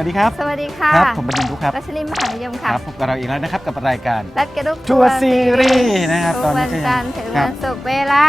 วัสดีครับสวัสดีค่ะครับผมบดินทร์ทุกครับรัชนีมหานิยมคค่ะรับพบกับเราอีกแล้วนะครับกับรายการรัดกระดุกทัวร์ซีรีส์นะครับทุกตอนวันี้นก็ยัจันงทร์ถึงครัวับนศุกร์เวลา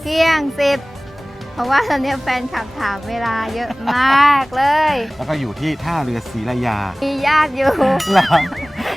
เที่ยงสิบเพราะว่าตอนนี้แฟนขับถามเวลาเยอะมากเลย แล้วก็อยู่ที่ท่าเรือศรีรายา มีญาติอยู่เหรอ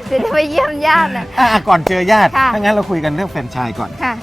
เดี๋ยวจะไปเยี่ยมญาตินะอะก่อนเจอญาติค่ะถ้างั้นเราคุยกันเรื่องแฟรนไชายก่อนค่ะ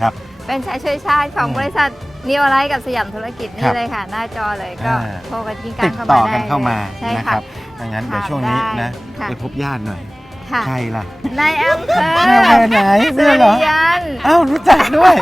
ครับเป็นชายช่วยชาติของอืมบริษัท นิวไลท์กับสยามธุรกิจครันี่บเลยค่ะ หน้าจอเลยก็อ่า โทรกันกินกัตินดเข้าต่มาอได้กันเข้ามาใช่นะคค่ะ รับถ้างั้นเดี๋ยวถามช่วงนี้ได้นะค่ะ ไปพบญาติหน่อย ค่ะใครล่ะนายอำเภอแม่แม่ไหนสุเนี่ยเหรริอยัน อ้าวรู้จักด้วย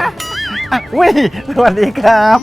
อะอุ้ยสวัสดีครับ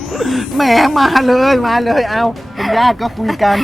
แหมมาเลยมาเลย เอาเป็นญาติก็คุยกัน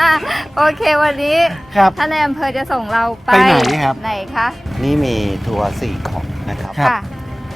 อะโอเควันนี้ครับ ท่านนายอำเภอจะส่งเราไปไปไหนครับ ไหนคะ นี่มีทัวร์สี่ของนะครับครับค่ะ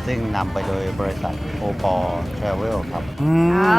ซึ่งนำไปโดยบริษัทโอปอทราเวลครับอือ๋อ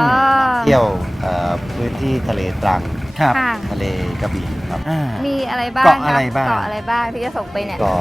มเที่ยวเอ่อพื้นที่ทะเลตรังครับค่ะ ทะเลกระบี่ครับอ่า มีอะไรบ้างเกาะอะไรบ้าง เกาะอะไรบ้างที่จะส่งไปเนี่ย ก็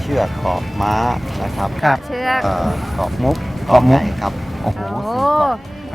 เชือกเกาะม้านะครับครับ เชือกเอ่อเกาะมุกเกาะมุกไก่ครับ โอ้โหโอ้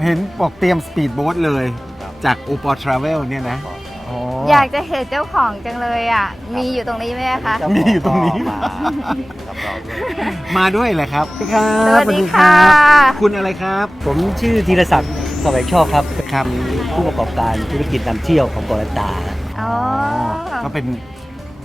เห็นบอกเตรียมสปีดโบ๊ทเลย ครับ จากโอปอทราเวลเนี่ยนะโอยากจะเห็นเจ้าของจังเลยอะ มีอยู่ตรงนี้ไหมคะเจ้าขมีอยู่ตรงนี้ก็มากับเราด้วยมาด้วยเหรอครับครับสวัสดีค่ะบคุณอะไรครับ ผมชื่อธีรศักดิ์สวัยชอบครับครับเป็นผู้ประกอบการธุรกิจนำเที่ยวของกอลันตาอ๋อก็เป็น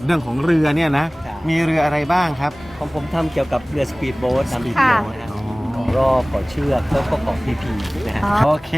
เรื่องของเรือเนี่ยนะครับมีเรืออะไรบ้างครับ ของผมทำเกี่ยวกับเรือสปีดโบ๊ทนำเที่ค่ะยวนะฮะเกาะรอบเกาะเชือกแล้วก็เกาะพีพีนะฮะอ๋อโอเค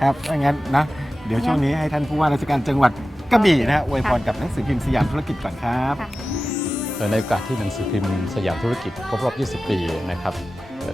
ครับถ้างั้นนะ เดี๋ยวช่วงนี้ให้ท่านผู้ว่าราชการจังหวัดกระบี่นะฮะอวยพรกับหนังสือพิมพ์สยามธุรกิจก่อนครับ ในโอกาสที่หนังสือพิมพ์สยามธุรกิจครบรอบ 20 ปีนะครับ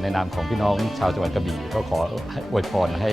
ในนามของพี่น้องชาวจังหวัดกระบี่ก็ขอให้อวยพรให้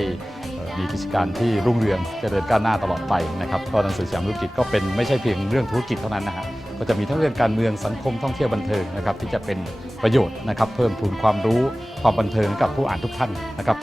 เอ่อมีกิจการที่รุ่งเรืองเจริญก้าวหน้าตลอดไปนะครับก็หนังสือสยามธุรกิจก็เป็นไม่ใช่เพียงเรื่องธุรกิจเท่านั้นนะฮะก็จะมีทั้งเรื่องการเมืองสังคมท่องเที่ยวบันเทิงนะครับที่จะเป็นประโยชน์นะครับเพิ่มพูนความรู้ความบันเทิงให้กับผู้อ่านทุกท่านนะครับ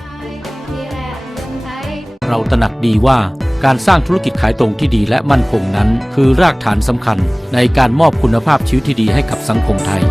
เราตระหนักดีว่าการสร้างธุรกิจขายตรงที่ดีและมั่นคงนั้น คือรากฐานสำคัญในการมอบคุณภาพชีวิตที่ดีให้กับสังคมไทย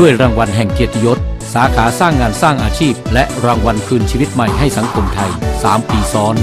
ด้วยรางวัลแห่งเกียรติยศ สาขาสร้างงานสร้างอาชีพ และรางวัลคืนชีวิตใหม่ให้สังคมไทย 3 ปีซ้อน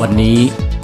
วันนี้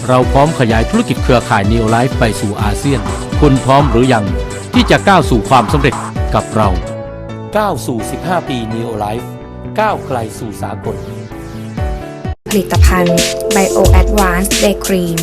เราพร้อมขยายธุรกิจเครือข่าย Neo Life ไปสู่อาเซียน คุณพร้อมหรือยังที่จะก้าวสู่ความสำเร็จกับเราก้าวสู่ 15 ปี Neo Life ก้าวไกลสู่สากล ลิตภัณฑ์ Bio Advanced Day Cream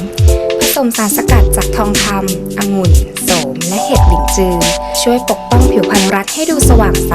ผสมสารสกัดจากทองคำองุ่น โสม และเห็ดหลินจือ ช่วยปกป้องผิวพรรณรัฐให้ดูสว่างใส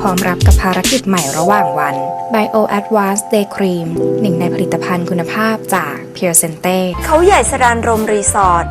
พร้อมรับกับภารกิจใหม่ระหว่างวัน Bio Advanced Day Cream หนึ่งในผลิตภัณฑ์คุณภาพจาก Pure Sente เขาใหญ่สรานรมรีสอร์ท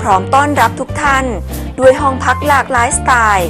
พร้อมต้อนรับทุกท่าน ด้วยห้องพักหลากหลายสไตล์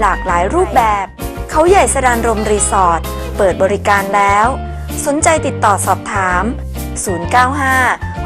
หลากหลายรูปแบบ เขาใหญ่สรานรมรีสอร์ทเปิดบริการแล้ว สนใจติดต่อสอบถาม 095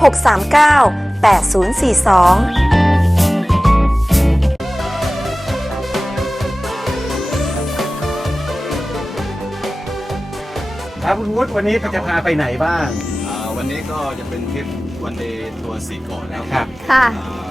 639 8042ครับคุณวุฒิวันนี้จะพาไปไหนบ้าง อ่าวันนี้ก็จะเป็นทริปวันเดย์ทัวร์สี่เกาะแล้วครับ ค่ะ อ่า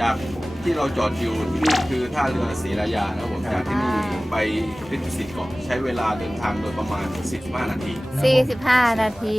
จาก ที่เราจอดอยู่ที่นี่คือท่าเรือศรีรายานะครับผมครับจากที่นี่ไปทริปสี่เกาะใช้เวลาเดินทางโดยประมาณ15นาที45 นาที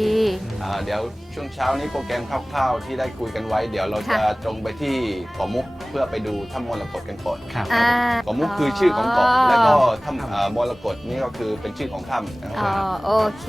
อ่าเดี๋ยวช่วงเช้านี้โปรแกรมคร่าวๆที่ได้คุยกันไว้ เดี๋ยวเราจะค่ะตรงไปที่เกาะมุกเพื่อไปดูถ้ำมรกตกันก่อนครับ อ่า เกาะมุกคือชื่อของเกาะแล้วก็ถ้ำอ่ามรกตนี่ก็คือเป็นชื่อของถ้ำนะคอ๋อรับโอเค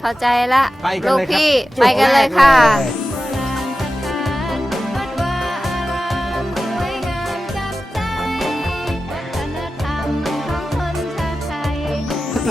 เข้าใจละไปกันเลยครับลูพี่ จุดไปกันเลยแรกค่ะเลย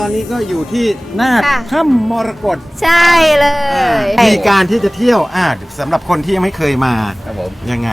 ตอนนี้ก็อยู่ที่หน้าค่ะ ถ้ำมรกตใช่เลย มีการที่จะเที่ยวอ่าสำหรับคนที่ยังไม่เคยมาครับผมยังไง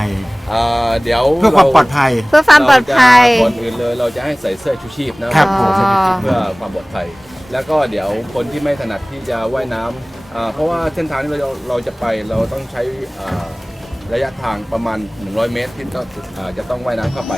อ่าเดี๋ยวเพื่อความปลอดภัย เพื่อความปลอดภัย เราจะก่อนอื่นเลยเราจะให้ใส่เสื้อชูชีพนะครับผมใส่เสื้อชูชีพเพื่อความปลอดภัย แล้วก็เดี๋ยวคนที่ไม่ถนัดที่จะว่ายน้ำอ่าเพราะว่าเส้นทางที่เราเราจะไปเราต้องใช้อ่าระยะทางประมาณ 100 เมตรที่ต้องอ่าจะต้องว่ายน้ำเข้าไป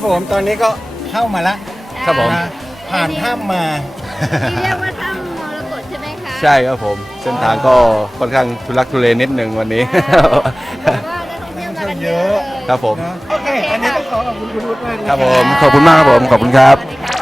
ครับผมตอนนี้ก็เข้ามาละครับผม นะผ่านถ้ำมาที่เรียกว่าถ้ำมรกตใช่ไหมใช่ครับผม เส้นทางก็ค่อนข้างทุลักทุเลนิดหนึ่งวันนี้ก็นักท่องเที่ยวมากันเยอะเลย ครับผม นะโอเค อันนี้ต้องขอขอบคุณคุณวุฒิมากนะครับผมขอบคุณมากครับผมขอบคุณครับ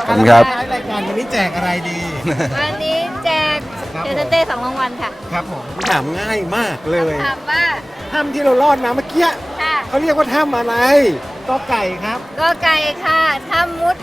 ขอบคุณครับ ท้ายรายการวันนี้แจกอะไรดี วันนี้แจกครับเจเต้สองรางวัลค่ะครับผมถามง่ายมากเลย ถามว่าถ้ำที่เราลอดมาเมื่อกี้ค่ะเขาเรียกว่าถ้ำอะไร กอไก่ครับ ก็ไก่ค่ะถ้ำมุด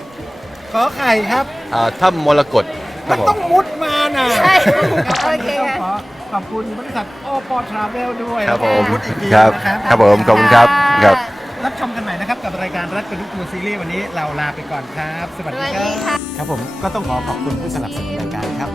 ขอไข่ครับ อ่าถ้ำมรกตคมัรับนผมต้องมุดมาน่ะใช่รับโอเควันนี้ต้องค่ะขอขอบคุณบริษัทโอปอทราเวลด้วยครับผมวุฒิอีกทีครับนะครับครับผมขอบคุณครับครับ รับชมกันใหม่นะครับกับรายการรัฐกระดุกทัวร์ซีรีส์วันนี้เราลาไปก่อนครับ สวัสสดีวัสครัดีบค่ะ ครับผมก็ต้องขอขอบคุณผู้สนับสนุนรายการครับ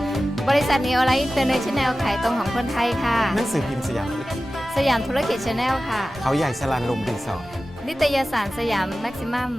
บริษัทนีโอไลท์อินเตอร์เนชั่นแนลขายตรงของคนไทยค่ะ หนังสือพิมพ์สยามธุรกิจสยามธุรกิจชาแนลค่ะ เขาใหญ่สลานลมรีสอร์ท นิตยสารสยามแม็กซิมัม